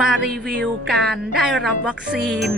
มารีวิวการได้รับวัคซีน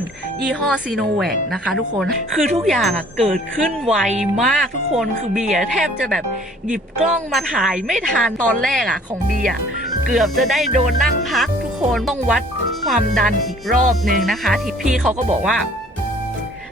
ยี่ห้อซีโนแวคนะคะทุกคนคือทุกอย่างอะเกิดขึ้นไวมากทุกคนคือเบียร์แทบจะแบบหยิบกล้องมาถ่ายไม่ทันตอนแรกอะของเบียร์เกือบจะได้โดนนั่งพักทุกคนต้องวัดความดันอีกรอบหนึ่งนะคะที่พี่เขาก็บอกว่า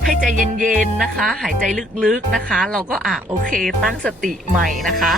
ให้ใจเย็นๆนะคะ หายใจลึกๆนะคะ เราก็อะโอเคตั้งสติใหม่นะคะ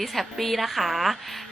พบกับกนกอีแฮปปี้นะคะ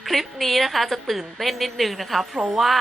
คลิปนี้นะคะจะตื่นเต้นนิดนึงนะคะ เพราะว่า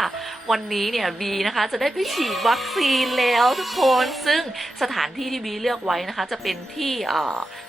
วันนี้เนี่ยบีนะคะจะได้ไปฉีดวัคซีนแล้วทุกคน ซึ่งสถานที่ที่บีเลือกไว้นะคะ จะเป็นที่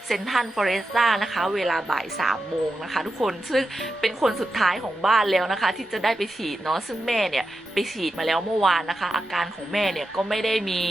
เซนทันฟอเรสต้านะคะ เวลาบ่ายสามโมงนะคะทุกคนซึ่งเป็นคนสุดท้ายของบ้านแล้วนะคะ ที่จะได้ไปฉีดเนาะซึ่งแม่เนี่ยไปฉีดมาแล้วเมื่อวานนะคะ อาการของแม่เนี่ยก็ไม่ได้มี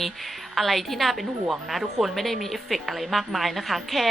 อะไรที่น่าเป็นห่วงนะทุกคนไม่ได้มีเอฟเฟกต์อะไรมากมายนะคะ แค่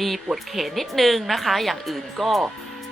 มีปวดแขนนิดนึงนะคะ อย่างอื่นก็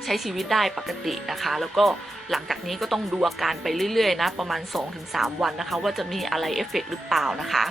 ใช้ชีวิตได้ปกตินะคะ แล้วก็หลังจากนี้ก็ต้องดูอาการไปเรื่อยๆนะ ประมาณ 2-3 วันนะคะ ว่าจะมีอะไรเอฟเฟกต์หรือเปล่านะคะ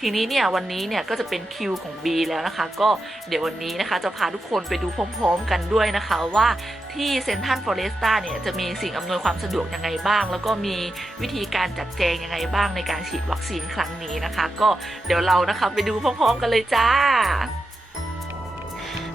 ทีนี้เนี่ยวันนี้เนี่ยก็จะเป็นคิวของ B แล้วนะคะ ก็เดี๋ยววันนี้นะคะจะพาทุกคนไปดูพร้อมๆกันด้วยนะคะ ว่าที่เซนทันฟอเรสตาเนี่ยจะมีสิ่งอำนวยความสะดวกยังไงบ้าง แล้วก็มีวิธีการจัดแจงยังไงบ้างในการฉีดวัคซีนครั้งนี้นะคะ ก็เดี๋ยวเรานะคะไปดูพร้อมๆกันเลยจ้า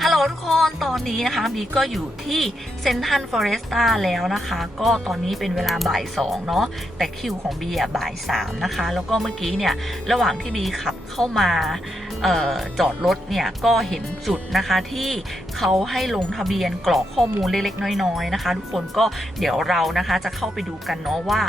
ฮัลโหลทุกคนตอนนี้นะคะบีก็อยู่ที่เซนทันฟอเรสตาแล้วนะคะ ก็ตอนนี้เป็นเวลาบ่ายสองเนาะแต่คิวของบีอะบ่ายสามนะคะ แล้วก็เมื่อกี้เนี่ยระหว่างที่บีขับเข้ามาออจอดรถเนี่ยก็เห็นจุดนะคะที่เขาให้ลงทะเบียนกรอกข้อมูลเล็กๆน้อยๆนะคะ ทุกคนก็เดี๋ยวเรานะคะจะเข้าไปดูกันเนาะว่า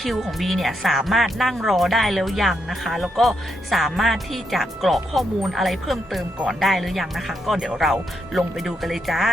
คิวของบีเนี่ยสามารถนั่งรอได้แล้วยังนะคะ แล้วก็สามารถที่จะกรอกข้อมูลอะไรเพิ่มเติมก่อนได้หรือยังนะคะ ก็เดี๋ยวเราลงไปดูกันเลยจ้า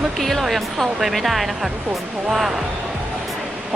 เมื่อกี้เรายังเข้าไปไม่ได้นะคะ ทุกคนเพราะว่า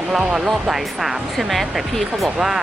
ของเราอะรอบบ่ายสามใช่ไหมแต่พี่เขาบอกว่า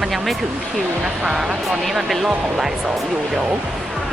มันยังไม่ถึงคิวนะคะ ตอนนี้มันเป็นรอบของบ่ายสองอยู่เดี๋ยว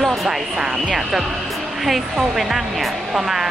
รอบบ่ายสามเนี่ยจะให้เข้าไปนั่งเนี่ยประมาณ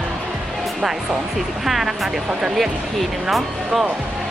บ่ายสองสี่สิบห้านะคะ เดี๋ยวเขาจะเรียกอีกทีนึงเนาะก็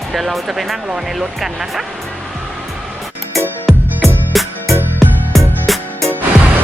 เดี๋ยวเราจะไปนั่งรอในรถกันนะคะ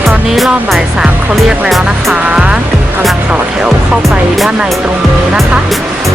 ตอนนี้รอบบ่ายสามเขาเรียกแล้วนะคะกำลังต่อแถวเข้าไปด้านในตรงนี้นะคะ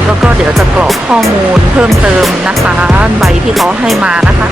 แล้วก็เดี๋ยวจะกรอกข้อมูลเพิ่มเติมนะคะ ใบที่เขาให้มานะคะ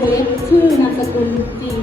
เล็กชื่อนามสกุลจริง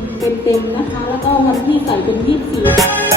เต็มๆนะคะ แล้วก็วันที่ใส่เป็น24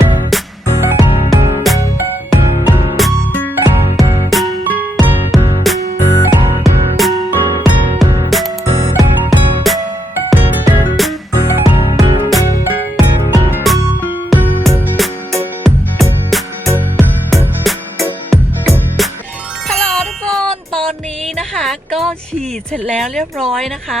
ร็จแล้วเรียบร้อยนะคะ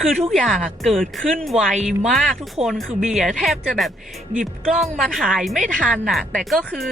คือทุกอย่างอะเกิดขึ้นไวมากทุกคนคือเบียร์แทบจะแบบหยิบกล้องมาถ่ายไม่ทันอะแต่ก็คือ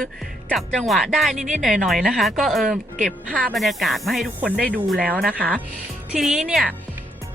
จับจังหวะได้นิดๆหน่อยๆนะคะ ก็เออเก็บภาพบรรยากาศมาให้ทุกคนได้ดูแล้วนะคะ ทีนี้เนี่ย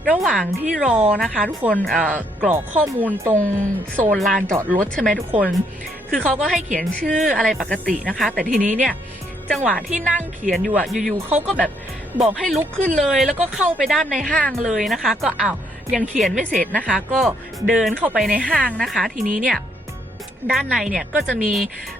ระหว่างที่รอนะคะทุกคนเอ่อกรอกข้อมูลตรงโซนลานจอดรถใช่ไหมทุกคน คือเขาก็ให้เขียนชื่ออะไรปกตินะคะ แต่ทีนี้เนี่ย จังหวะที่นั่งเขียนอยู่อะอยู่ๆเขาก็แบบบอกให้ลุกขึ้นเลย แล้วก็เข้าไปด้านในห้างเลยนะคะ ก็เอายังเขียนไม่เสร็จนะคะ ก็เดินเข้าไปในห้างนะคะ ทีนี้เนี่ยด้านในเนี่ยก็จะมี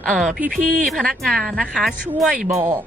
เอ่พี่ๆพนักงานนะคะ ช่วยบอก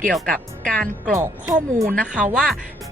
เกี่ยวกับการกรอกข้อมูลนะคะว่า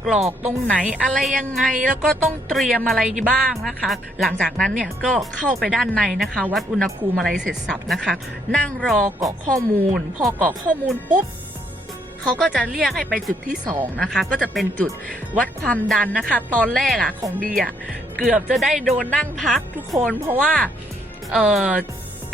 กรอกตรงไหนอะไรยังไง แล้วก็ต้องเตรียมอะไรบ้างนะคะ หลังจากนั้นเนี่ยก็เข้าไปด้านในนะคะ วัดอุณหภูมิอะไรเสร็จสับนะคะ นั่งรอกรอกข้อมูล พอกรอกข้อมูลปุ๊บเขาก็จะเรียกให้ไปจุดที่สองนะคะ ก็จะเป็นจุดวัดความดันนะคะ ตอนแรกอะของบีอะเกือบจะได้โดนนั่งพักทุกคนเพราะว่าเอ่อ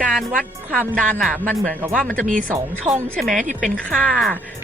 การวัดความดันอะมันเหมือนกับว่ามันจะมีสองช่องใช่ไหมที่เป็นค่า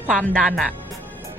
ความดันอะ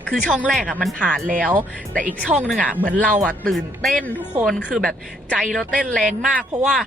คือช่องแรกอะมันผ่านแล้ว แต่อีกช่องหนึ่งอะเหมือนเราอะตื่นเต้นทุกคนคือแบบใจเราเต้นแรงมาก เพราะว่า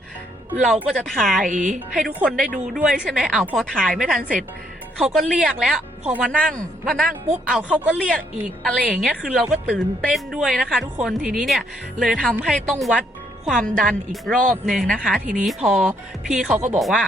เราก็จะถ่ายให้ทุกคนได้ดูด้วยใช่ไหมอ้าวพอถ่ายไม่ทันเสร็จเขาก็เรียกแล้ว พอมานั่งมานั่งปุ๊บเอาเขาก็เรียกอีกอะไรอย่างเงี้ยคือเราก็ตื่นเต้นด้วยนะคะ ทุกคนทีนี้เนี่ยเลยทำให้ต้องวัดความดันอีกรอบหนึ่งนะคะ ทีนี้พอพี่เขาก็บอกว่า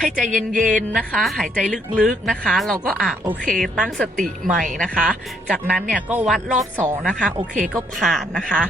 ให้ใจเย็นๆนะคะ หายใจลึกๆนะคะ เราก็อะโอเค ตั้งสติใหม่นะคะ จากนั้นเนี่ยก็วัดรอบสองนะคะโอเคก็ผ่านนะคะ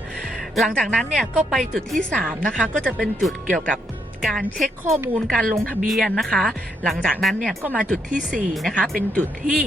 หลังจากนั้นเนี่ยก็ไปจุดที่สามนะคะก็จะเป็นจุดเกี่ยวกับการเช็คข้อมูลการลงทะเบียนนะคะ หลังจากนั้นเนี่ยก็มาจุดที่4นะคะเป็นจุดที่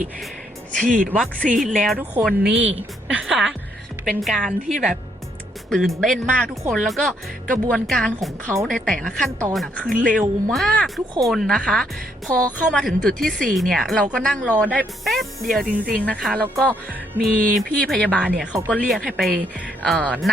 ฉีดวัคซีนแล้วทุกคนนี่นะคะเป็นการที่แบบ ตื่นเต้นมากทุกคนแล้วก็กระบวนการของเขาในแต่ละขั้นตอนอะคือเร็วมากทุกคนนะคะ พอเข้ามาถึงจุดที่ 4 เนี่ย เราก็นั่งรอได้แป๊บเดียวจริง ๆนะคะ แล้วก็มีพี่พยาบาลเนี่ยเขาก็เรียกให้ไป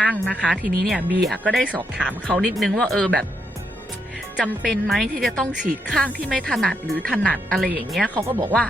นั่งนะคะ ทีนี้เนี่ยเบียก็ได้สอบถามเขานิดนึงว่าเออแบบจำเป็นไหมที่จะต้องฉีดข้างที่ไม่ถนัดหรือถนัดอะไรอย่างเงี้ยเขาก็บอกว่า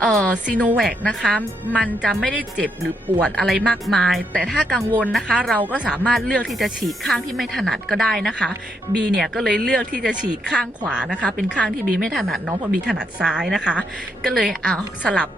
เอ่อซีโนแวคนะคะ มันจะไม่ได้เจ็บหรือปวดอะไรมากมาย แต่ถ้ากังวลนะคะ เราก็สามารถเลือกที่จะฉีดข้างที่ไม่ถนัดก็ได้นะคะบีเนี่ยก็เลยเลือกที่จะฉีดข้างขวานะคะ เป็นข้างที่บีไม่ถนัดเนาะเพราะบีถนัดซ้ายนะคะ ก็เลยเอาสลับ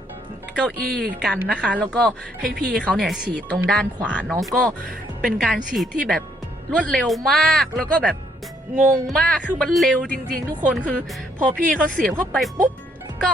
เก้าอี้กันนะคะ แล้วก็ให้พี่เขาเนี่ยฉีดตรงด้านขวาเนาะก็เป็นการฉีดที่แบบรวดเร็วมากแล้วก็แบบงงมากคือมันเร็วจริง ๆ ทุกคนคือ พอพี่เขาเสียบเข้าไปปุ๊บก็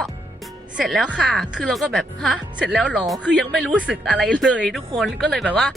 เสร็จแล้วค่ะ คือเราก็แบบฮะเสร็จแล้วหรอ คือยังไม่รู้สึกอะไรเลยทุกคนก็เลยแบบว่า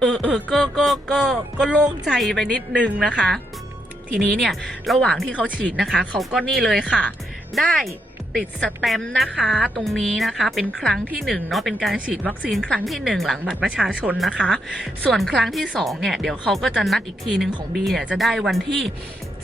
เออเออก็ก็ก็ก็โล่งใจไปนิดนึงนะคะ ทีนี้เนี่ยระหว่างที่เขาฉีดนะคะเขาก็นี่เลยค่ะ ได้ ติดสแตมป์นะคะ ตรงนี้นะคะเป็นครั้งที่หนึ่งเนาะเป็นการฉีดวัคซีนครั้งที่หนึ่งหลังบัตรประชาชนนะคะ ส่วนครั้งที่สองเนี่ยเดี๋ยวเขาก็จะนัดอีกทีหนึ่งของบีเนี่ยจะได้วันที่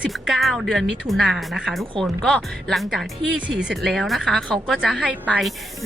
19 เดือนมิถุนายนนะคะ ทุกคนก็หลังจากที่ฉีดเสร็จแล้วนะคะ เขาก็จะให้ไป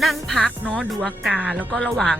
นั่งพักเนาะดูอาการแล้วก็ระหว่าง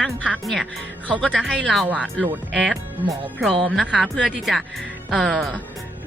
นั่งพักเนี่ยเขาก็จะให้เราอะโหลดแอปหมอพร้อมนะคะ เพื่อที่จะ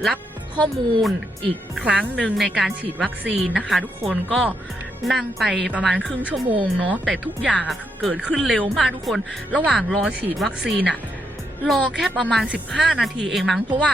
รับ ข้อมูลอีกครั้งหนึ่งในการฉีดวัคซีนนะคะ ทุกคนก็นั่งไปประมาณครึ่งชั่วโมงเนาะแต่ทุกอย่างเกิดขึ้นเร็วมากทุกคน ระหว่างรอฉีดวัคซีนอะรอแค่ประมาณ 15 นาทีเองมั้งเพราะว่า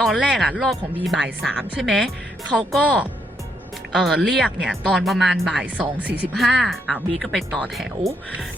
ตอนแรกอะรอบของบีบ่ายสามใช่ไหมเขาก็ เเรียกเนี่ยตอนประมาณบ่ายสองสี่สิบห้าอ่าบีก็ไปต่อแถว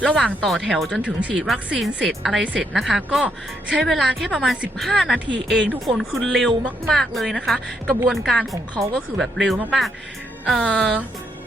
ระหว่างต่อแถวจนถึงฉีดวัคซีนเสร็จอะไรเสร็จนะคะ ก็ใช้เวลาแค่ประมาณ 15 นาทีเองทุกคนคือเร็วมาก ๆเลยนะคะ กระบวนการของเขาก็คือแบบเร็วมากๆเอ่อ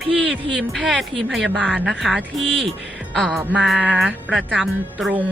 พี่ทีมแพทย์ทีมพยาบาลนะคะที่มาประจำตรง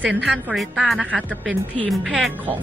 เซนทันฟอเรสต้านะคะ จะเป็นทีมแพทย์ของ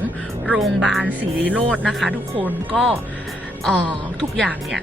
โรงพยาบาลศรีโรจน์นะคะ ทุกคนก็ทุกอย่างเนี่ย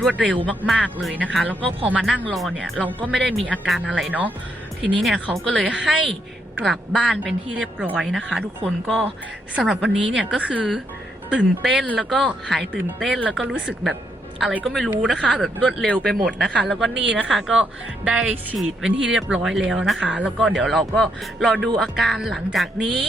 รวดเร็วมาก ๆ เลยนะคะ แล้วก็พอมานั่งรอเนี่ย เราก็ไม่ได้มีอาการอะไรเนาะทีนี้เนี่ยเขาก็เลยให้กลับบ้านเป็นที่เรียบร้อยนะคะ ทุกคนก็สำหรับวันนี้เนี่ยก็คือตื่นเต้นแล้วก็หายตื่นเต้นแล้วก็รู้สึกแบบอะไรก็ไม่รู้นะคะ แบบรวดเร็วไปหมดนะคะ แล้วก็นี่นะคะก็ได้ฉีดเป็นที่เรียบร้อยแล้วนะคะ แล้วก็เดี๋ยวเราก็รอดูอาการหลังจากนี้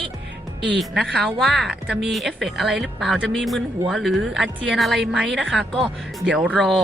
อีกนะคะว่าจะมีเอฟเฟกต์อะไรหรือเปล่าจะมีมึนหัวหรืออาเจียนอะไรไหมนะคะ ก็เดี๋ยวรอ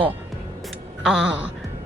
เอ่อ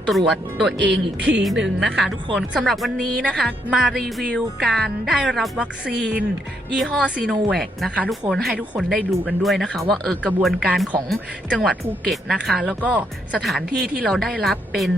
ตรวจตัวเองอีกทีหนึ่งนะคะทุกคนสำหรับวันนี้นะคะ มารีวิวการได้รับวัคซีน ยี่ห้อซีโนแวคนะคะ ทุกคนให้ทุกคนได้ดูกันด้วยนะคะ ว่าเออกระบวนการของจังหวัดภูเก็ตนะคะ แล้วก็สถานที่ที่เราได้รับเป็น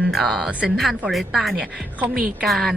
เซนทันฟอเรสต้าเนี่ยเขามีการ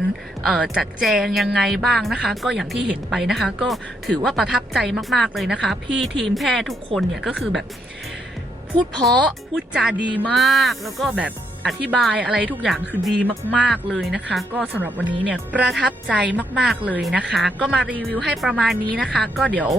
จัดแจงยังไงบ้างนะคะ ก็อย่างที่เห็นไปนะคะ ก็ถือว่าประทับใจมาก ๆ เลยนะคะ พี่ทีมแพทย์ทุกคนเนี่ยก็คือแบบพูดเพราะพูดจาดีมากแล้วก็แบบ อธิบายอะไรทุกอย่างคือดีมากๆเลยนะคะ ก็สำหรับวันนี้เนี่ยประทับใจมากๆเลยนะคะ ก็มารีวิวให้ประมาณนี้นะคะ ก็เดี๋ยว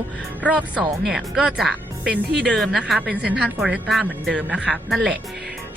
รอบ2เนี่ยก็จะเป็นที่เดิมนะคะ เป็นเซนทันฟอเรสต้าเหมือนเดิมนะคะ นั่นแหละ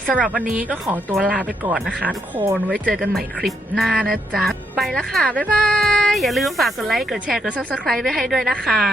สำหรับวันนี้ก็ขอตัวลาไปก่อนนะคะ ทุกคนไว้เจอกันใหม่คลิปหน้านะจ๊ะ ไปแล้วค่ะ บ๊ายบาย อย่าลืมฝากกดไลค์ กดแชร์ กด subscribe ไว้ให้ด้วยนะคะ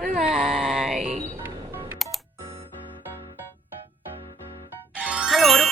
บ๊ายบาย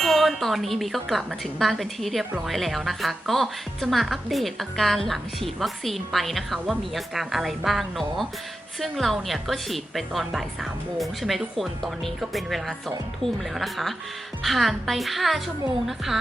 คนตอนนี้บีก็กลับมาถึงบ้านเป็นที่เรียบร้อยแล้วนะคะ ก็จะมาอัปเดตอาการหลังฉีดวัคซีนไปนะคะ ว่ามีอาการอะไรบ้างเนาะซึ่งเราเนี่ยก็ฉีดไปตอนบ่ายสามโมงใช่ไหมทุกคนตอนนี้ก็เป็นเวลาสองทุ่มแล้วนะคะ ผ่านไป 5 ชั่วโมงนะคะ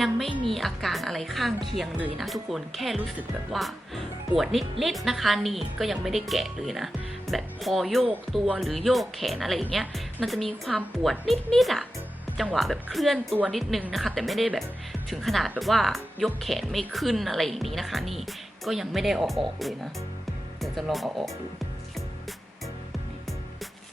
ยังไม่มีอาการอะไรข้างเคียงเลยนะทุกคนแค่รู้สึกแบบว่าปวดนิดๆนะคะนี่ก็ยังไม่ได้แกะเลยนะ แบบพอโยกตัวหรือโยกแขนอะไรอย่างเงี้ยมันจะมีความปวดนิดๆอะ จังหวะแบบเคลื่อนตัวนิดนึงนะคะ แต่ไม่ได้แบบถึงขนาดแบบว่ายกแขนไม่ขึ้นอะไรอย่างนี้นะคะ นี่ก็ยังไม่ได้ออกออกเลยนะเดี๋ยวจะลองเอาออกดู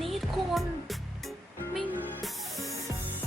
นี่ทุกคนไม่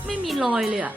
ไม่มีรอยเลยอะ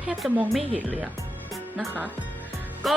แทบจะมองไม่เห็นเลยอะนะคะ ก็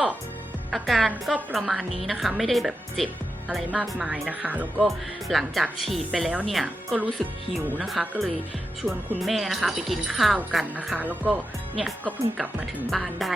อาการก็ประมาณนี้นะคะ ไม่ได้แบบเจ็บ อะไรมากมายนะคะ แล้วก็หลังจากฉีดไปแล้วเนี่ยก็รู้สึกหิวนะคะ ก็เลยชวนคุณแม่นะคะ ไปกินข้าวกันนะคะ แล้วก็เนี่ยก็เพิ่งกลับมาถึงบ้านได้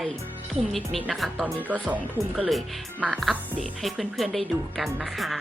ทุ่มนิดๆนะคะ ตอนนี้ก็สองทุ่มก็เลยมาอัปเดตให้เพื่อนๆได้ดูกันนะคะ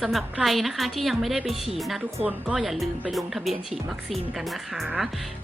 สำหรับใครนะคะที่ยังไม่ได้ไปฉีดนะทุกคนก็อย่าลืมไปลงทะเบียนฉีดวัคซีนกันนะคะ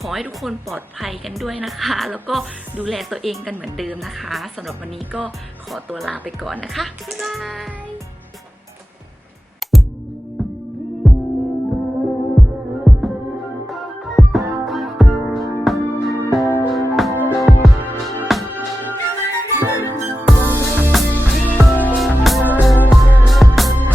ขอให้ทุกคนปลอดภัยกันด้วยนะคะ แล้วก็ดูแลตัวเองกันเหมือนเดิมนะคะสำหรับวันนี้ก็ขอตัวลาไปก่อนนะคะ บ๊ายบาย